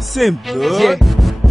Sempre. Yeah.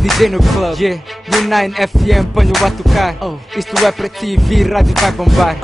DJ no club, yeah. no 9 FM ponho a tocar. Oh. Isto é para ti, vir rádio vai bombar.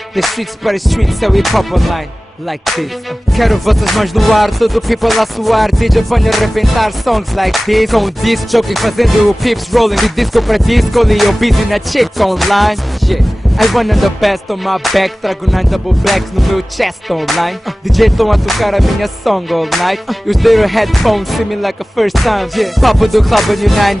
The streets para streets é o hip hop online. Like this. Quero vossas mãos no ar, todo people a suar. DJ ponho a arrebentar songs like this. Com o disc joking, fazendo o pips rolling. De disco para disco, e eu busy na chick online. Yeah. I wanna the best on my back. Trago nine double blacks no meu chest online. DJ estão a tocar a minha song all night. Os little headphones see me like a first time. Yeah. Papo do club new nine,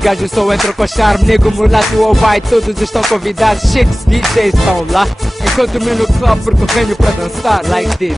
gajo só entro com charme. Nego mulato ou white, todos estão convidados. Chicks, DJs estão lá. Encontro-me no club porque eu venho para dançar like this.